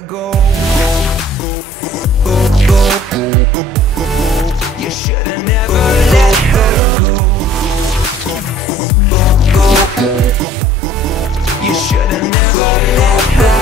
her go. Go, go, go, go. You should have never let her go. Go, go, You should have never let her.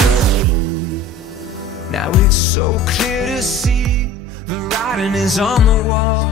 Now it's so clear to see the writing is on the wall.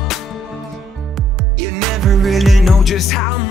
You never really know just how much.